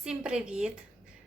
Всім привіт!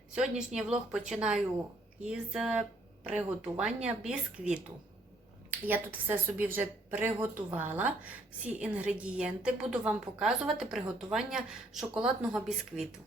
Сьогоднішній влог починаю із е, приготування бісквіту. Я тут все собі вже приготувала, всі інгредієнти. Буду вам показувати приготування шоколадного бісквіту.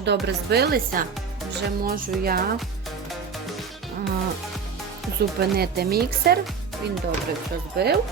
Вже добре збилися, вже можу я зупинити міксер. Він добре все збив.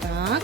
Так.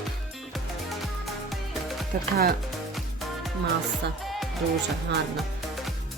Така маса дуже гарна.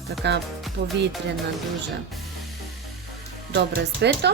Така повітряна, дуже добре збито.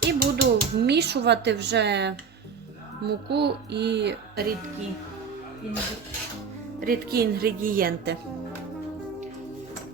І буду вмішувати вже муку і рідкі рідкі інгредієнти.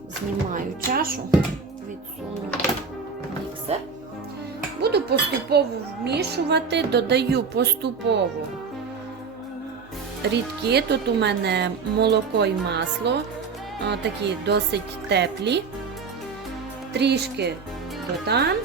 Знімаю чашу, відсуну міксер. Буду поступово вмішувати, додаю поступово рідкі. Тут у мене молоко і масло, такі досить теплі. Трішки додам,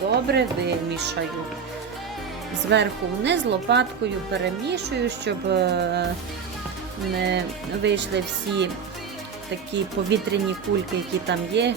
добре вимішаю. Зверху вниз лопаткою перемішую, щоб е, вийшли всі такі повітряні кульки, які там є,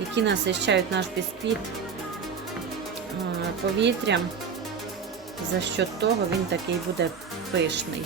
які насищають наш бісквіт е, повітрям. За що того він такий буде пишний.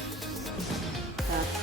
Так.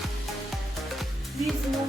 Візьму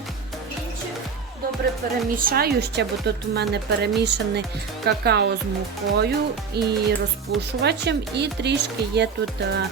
вінчик, добре перемішаю ще, бо тут у мене перемішане какао з мукою і розпушувачем, і трішки є тут е, е,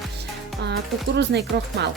кукурузний крохмал.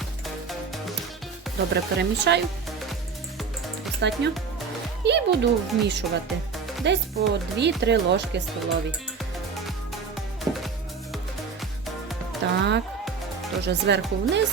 Добре перемішаю. Достатньо. І буду вмішувати. Десь по 2-3 ложки столові. Так, теж зверху вниз,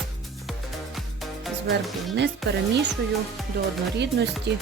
зверху вниз перемішую до однорідності.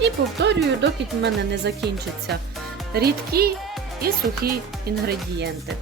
І повторюю, доки в мене не закінчаться рідкі і сухі інгредієнти.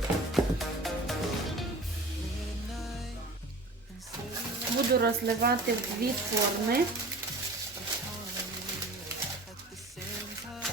Буду розливати в дві форми.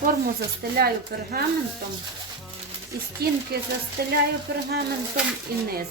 Форму застеляю пергаментом, і стінки застеляю пергаментом і низ.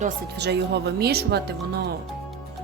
Досить вже його вимішувати, воно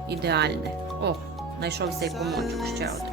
ідеальне. О, знайшовся і комочок ще один.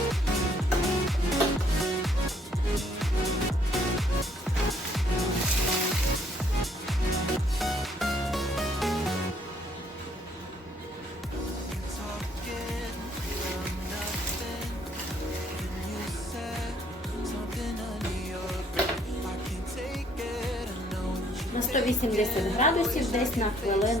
180 градусів десь на хвилин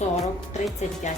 40-35.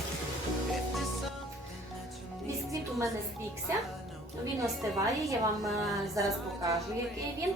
Бісквіт у мене спікся. Він остиває, я вам е, зараз покажу, який він.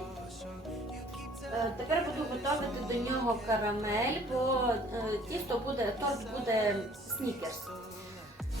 Е, Тепер буду готувати до нього карамель, бо е, тісто буде, торт буде снікерс.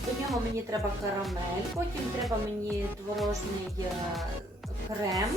До нього мені треба карамель, потім треба мені творожний крем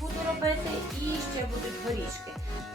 буду робити і ще будуть горішки.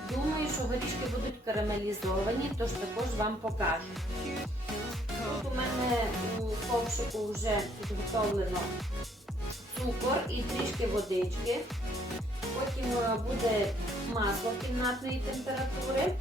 Думаю, що горішки будуть карамелізовані, тож також вам покажу. Тут у мене у ковшику вже підготовлено цукор і трішки водички. Потім е, буде масло кімнатної температури.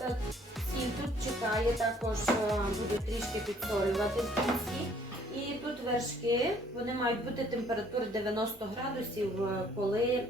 Е, Сіль тут чекає, також е, буду трішки підсолювати в кінці. І тут вершки, вони мають бути температури 90 градусів, е, коли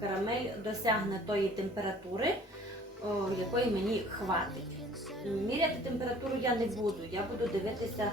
карамель досягне тої температури, якої мені хватить. Міряти температуру я не буду, я буду дивитися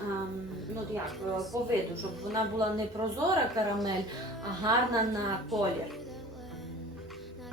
ем, ну, як, е, по виду, щоб вона була не прозора карамель, а гарна на колір.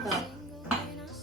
Так.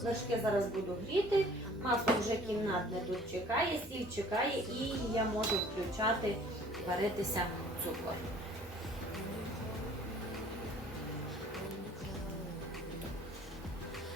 Вершки зараз буду гріти, масло вже кімнатне тут чекає, сіль чекає і я можу включати варитися цукор.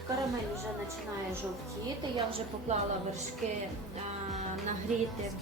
Карамель вже починає жовтіти, я вже поклала вершки а, нагріти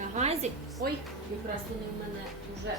на газі. Ой, якраз вони в мене вже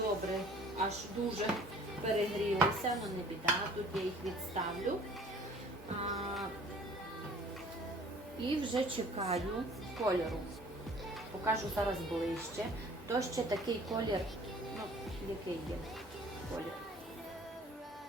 добре, аж дуже перегрілися, ну не біда, тут я їх відставлю. А, і вже чекаю кольору. Покажу зараз ближче. То ще такий колір, ну, який є колір?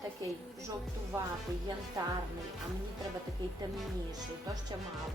Такий жовтуватий, янтарний, а мені треба такий темніший, то ще мало.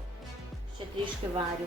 Ще трішки варю.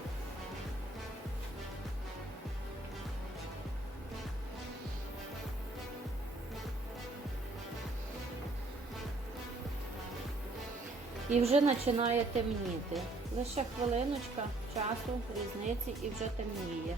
І вже починає темніти. Лише хвилиночка часу, різниці і вже темніє.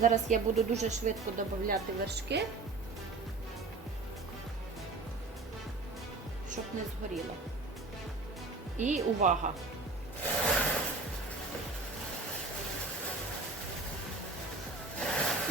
Зараз я буду дуже швидко додати вершки, щоб не згоріло. І увага!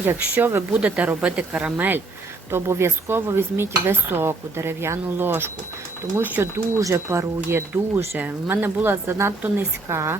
Якщо ви будете робити карамель, то обов'язково візьміть високу дерев'яну ложку, тому що дуже парує, дуже. В мене була занадто низька,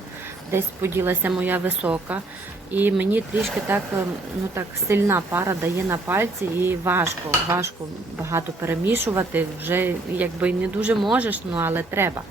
десь поділася моя висока, і мені трішки так, ем, ну так сильна пара дає на пальці, і важко, важко багато перемішувати. Вже якби не дуже можеш, ну але треба.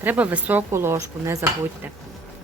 Треба високу ложку, не забудьте.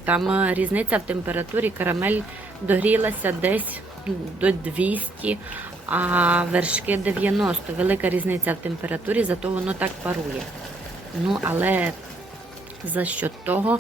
Там е, різниця в температурі, карамель догрілася десь до 200, а вершки 90. Велика різниця в температурі, зато воно так парує. Ну, але за що того,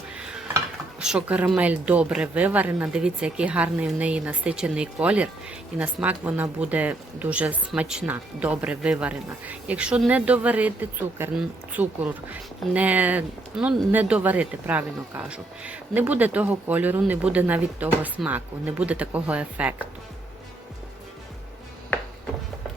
що карамель добре виварена, дивіться, який гарний в неї насичений колір, і на смак вона буде дуже смачна, добре виварена. Якщо не доварити цукор, цукор не, ну, не доварити, правильно кажу, не буде того кольору, не буде навіть того смаку, не буде такого ефекту.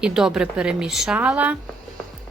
І добре перемішала.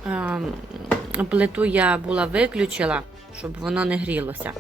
Ем, Плиту я була виключила, щоб воно не грілося.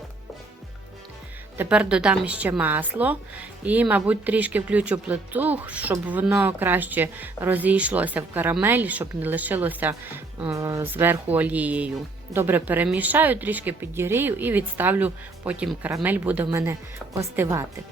Тепер додам ще масло і, мабуть, трішки включу плиту, щоб воно краще розійшлося в карамелі, щоб не лишилося е, зверху олією. Добре перемішаю, трішки підігрію і відставлю, потім карамель буде в мене остивати.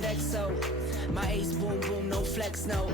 Texan XO. My ace boom boom, no flex, no.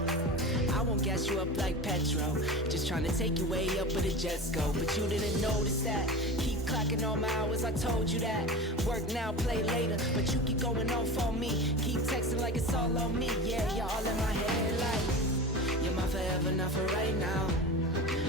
I won't gas you up like petrol. Just trying to take you way up with a jet go. But you didn't notice that. Keep clocking all my hours, I told you that. Work now, play later. But you keep going off on me. Keep texting like it's all on me. Yeah, you're all in my head like. You're my forever, not for right now.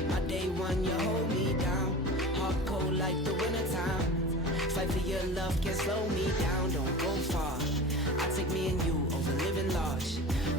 My day one, you hold me down. Hard cold like the wintertime. Fight for your love, can't slow me down. Don't go far. I take me and you over living large.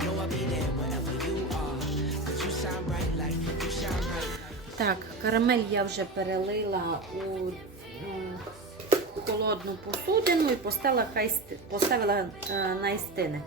Know I'll be there wherever you are. Cause you shine bright like, you shine bright. Так, карамель я вже перелила у холодну посудину і поставила, хай поставила е, на істини.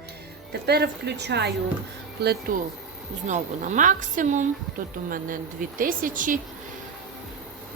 Тепер включаю плиту знову на максимум. Тут у мене 2000.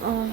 О.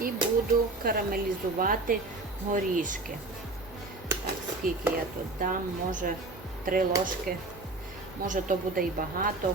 І буду карамелізувати горішки. Скільки я тут дам, може три ложки, може то буде і багато.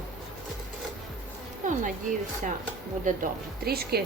Ну, надіюся, буде добре. Трішки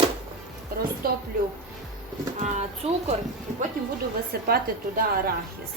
розтоплю а, цукор і потім буду висипати туди арахіс.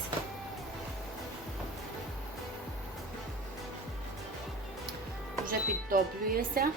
Вже підтоплюється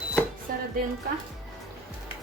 серединка.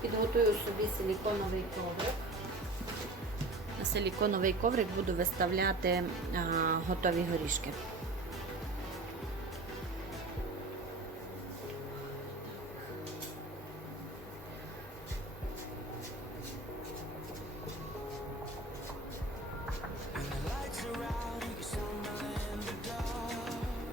Підготую собі силіконовий коврик. Силіконовий коврик буду виставляти а, готові горішки.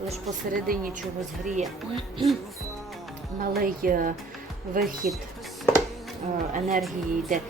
Лише посередині чогось гріє малий е, вихід е, енергії йде.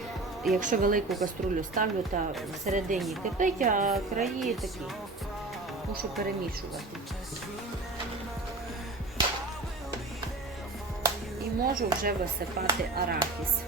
Якщо велику каструлю ставлю, то всередині кипить, а краї такі. Мушу перемішувати. І можу вже висипати арахіс.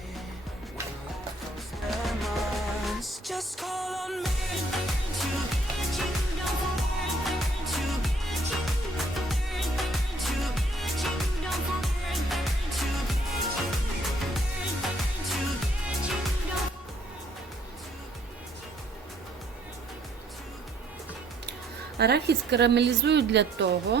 Арахіс карамелізую для того,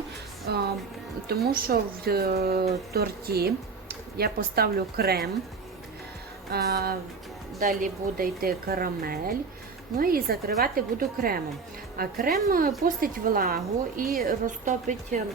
тому що в е, торті я поставлю крем, далі буде йти карамель, ну і закривати буду кремом. А крем е, пустить влагу і розтопить е,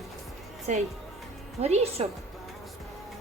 цей горішок.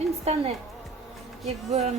Він стане якби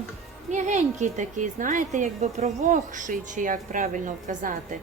м'ягенький такий, знаєте, якби провохший, чи як правильно вказати.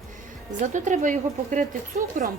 Зато треба його покрити цукром,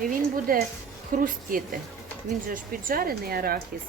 і він буде хрустіти. Він же ж піджарений арахіс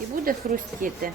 і буде хрустіти.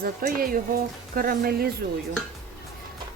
Зато я його карамелізую.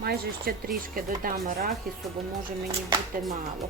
Майже ще трішки додам арахісу, бо може мені бути мало.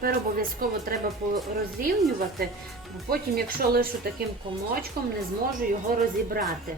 Тепер обов'язково треба розрівнювати, бо потім, якщо лишу таким комочком, не зможу його розібрати.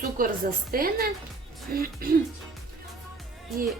Цукор застине і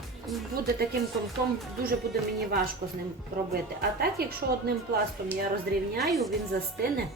буде таким комком, дуже буде мені важко з ним робити. А так, якщо одним пластом я розрівняю, він застине.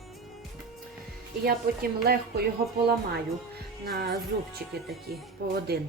І я потім легко його поламаю на зубчики такі по один.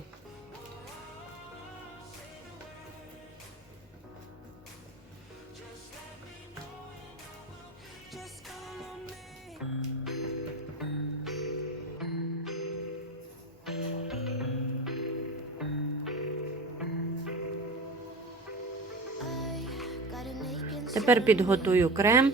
Тепер підготую крем.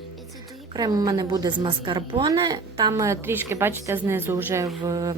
Крем у мене буде з маскарпоне. Там е, трішки, бачите, знизу вже в е,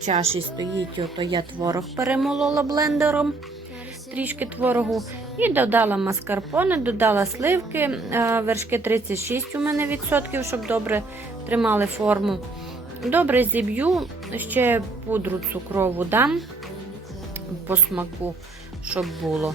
чаші стоїть, ото я творог перемолола блендером, трішки творогу. І додала маскарпоне, додала сливки, е, вершки 36 у мене відсотків, щоб добре тримали форму. Добре зіб'ю, ще пудру цукрову дам по смаку, щоб було.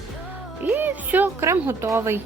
І все, крем готовий.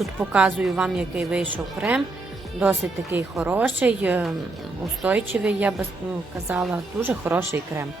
Тут показую вам, який вийшов крем. Досить такий хороший, е, устойчивий, я би казала, дуже хороший крем.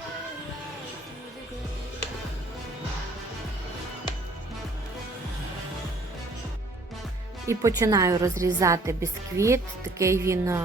І починаю розрізати бісквіт, такий він е,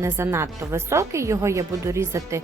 не занадто високий, його я буду різати,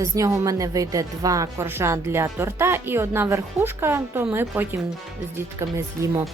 з нього в мене вийде два коржа для торта і одна верхушка, то ми потім з дітками з'їмо.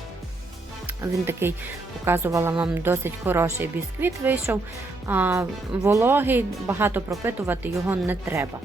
Він такий показувала вам досить хороший бісквіт вийшов. А, вологий, багато пропитувати його не треба.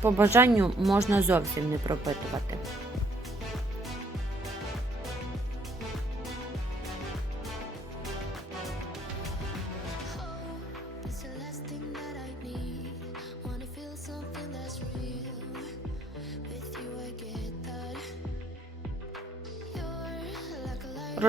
По бажанню можна зовсім не пропитувати.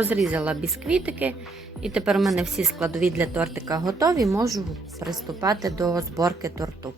Розрізала бісквітики, і тепер у мене всі складові для тортика готові. Можу приступати до зборки торту.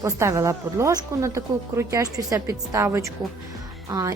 Поставила подложку на таку крутящуся підставочку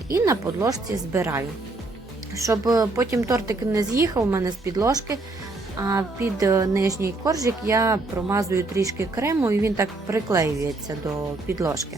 і на подложці збираю. Щоб е, потім тортик не з'їхав у мене з підложки, а під е, нижній коржик я промазую трішки крему і він так приклеюється до підложки.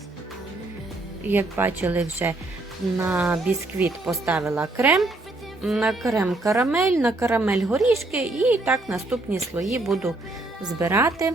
Як бачили, вже на бісквіт поставила крем, на крем карамель, на карамель горішки і так наступні слої буду збирати.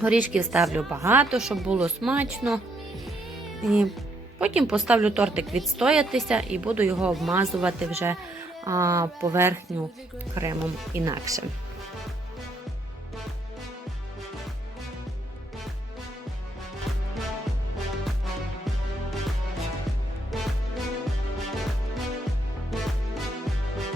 Горішків ставлю багато, щоб було смачно. І потім поставлю тортик відстоятися і буду його обмазувати вже а, поверхню кремом інакше.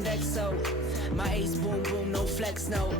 On XO. My ace boom boom, no flex, no.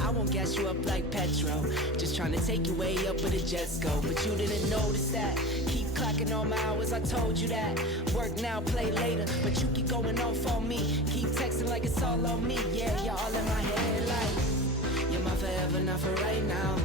I won't gas you up like petrol. Just trying to take you way up where the jets go. But you didn't notice that. Keep clocking all my hours, I told you that. Work now, play later. But you keep going off on me. Keep texting like it's all on me. Yeah, you're all in my head like. You're my forever, not for right now.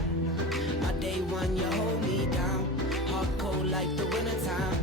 My day one, you hold me down. Hard cold like the wintertime.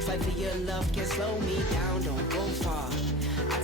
Fight for your love, can't slow me down. Don't go far.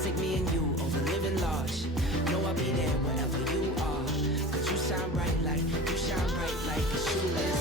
Take me and you over living large. Know I'll be there wherever you are. Cause you shine bright like, you shine bright like a shooting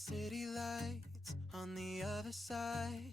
city lights on the other side.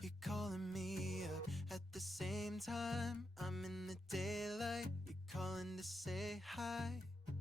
You're calling me up at the same time. I'm in the daylight. You're calling to say hi.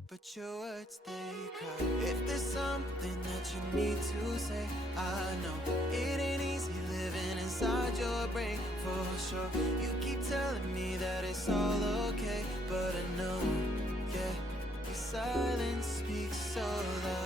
But your words they cry. If there's something that you need to say, I know it ain't easy living inside your brain for sure. You keep telling me that it's all okay,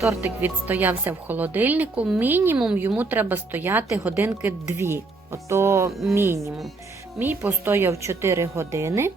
Тортик відстоявся в холодильнику. Мінімум йому треба стояти годинки дві. Ото мінімум. Мій постояв 4 години.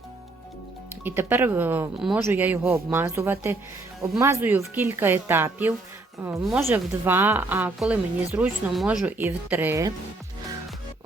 І тепер е, можу я його обмазувати. Обмазую в кілька етапів, е, може в два, а коли мені зручно, можу і в три.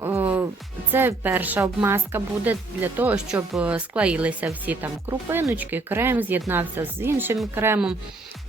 Е, Це перша обмазка буде для того, щоб е, склеїлися всі там крупиночки, крем з'єднався з іншим кремом.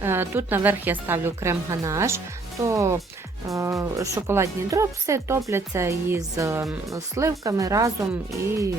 Е, Тут наверх я ставлю крем ганаш, то шоколадні дропси топляться із сливками разом і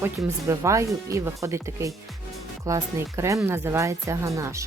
потім збиваю і виходить такий класний крем, називається ганаш.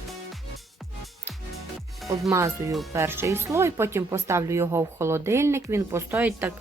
Обмазую перший слой, потім поставлю його в холодильник. Він постоїть так,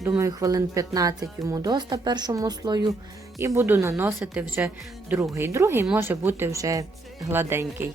думаю, хвилин 15 йому доста першому слою. І буду наносити вже другий. Другий може бути вже гладенький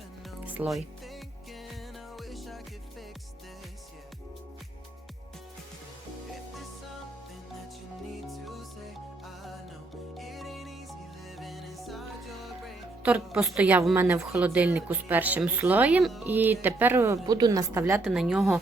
слой. Торт постояв у мене в холодильнику з першим слоєм, і тепер буду наставляти на нього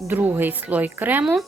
другий слой крему.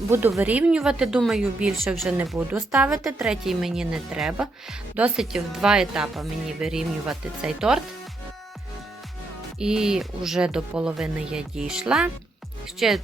Буду вирівнювати, думаю, більше вже не буду ставити. Третій мені не треба. Досить в два етапи мені вирівнювати цей торт. І вже до половини я дійшла. Ще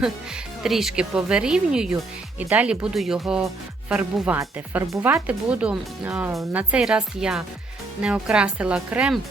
трішки повирівнюю і далі буду його фарбувати. Фарбувати буду на цей раз я не окрасила крем.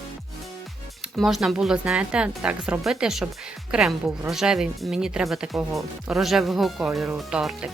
Можна було, знаєте, так зробити, щоб крем був рожевий. Мені треба такого рожевого кольору тортик.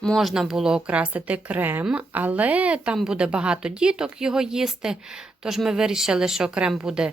Можна було окрасити крем, але там буде багато діток його їсти. Тож ми вирішили, що крем буде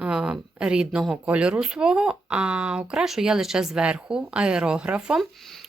е, рідного кольору свого, а окрашу я лише зверху аерографом.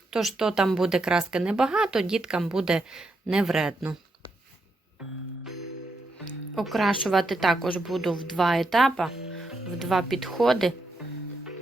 Тож то там буде краски небагато, діткам буде не вредно. Окрашувати також буду в два етапи, в два підходи.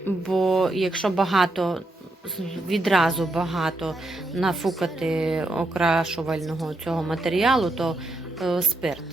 Бо якщо багато, відразу багато нафукати окрашувального цього матеріалу, то е, спирт.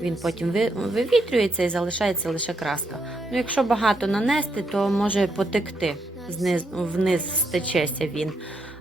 Він потім вивітрюється і залишається лише краска. Ну, якщо багато нанести, то може потекти, зниз, вниз стечеться він.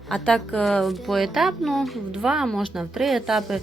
А так е, поетапно, в два, можна в три етапи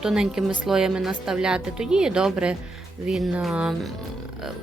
тоненькими слоями наставляти, тоді добре він е,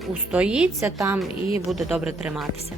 устоїться там і буде добре триматися.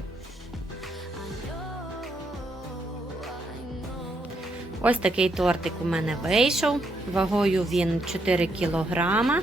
Ось такий тортик у мене вийшов. Вагою він 4 кілограма.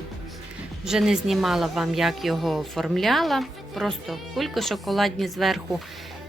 Вже не знімала вам, як його оформляла. Просто кульки шоколадні зверху,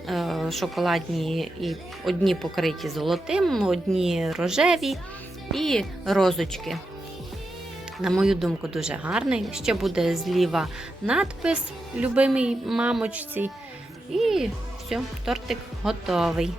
е, шоколадні і одні покриті золотим, одні рожеві і розочки. На мою думку, дуже гарний. Ще буде зліва надпис любимій мамочці. І все, тортик готовий.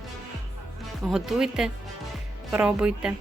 Готуйте, пробуйте.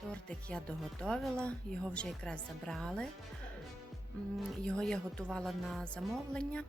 Тортик я доготовила, його вже якраз забрали. Його я готувала на замовлення.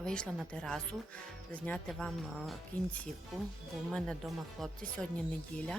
Вийшла на терасу зняти вам е, кінцівку, бо в мене вдома хлопці сьогодні неділя.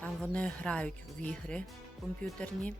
Там вони грають в ігри комп'ютерні,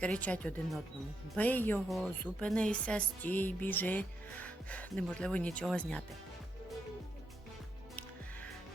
кричать один одному: бий його, зупинися, стій, біжи. Неможливо нічого зняти.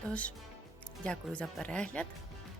Тож, дякую за перегляд.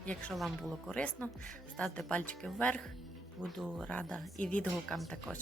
Якщо вам було корисно, ставте пальчики вверх. Буду рада і відгукам також.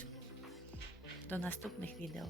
До наступних відео.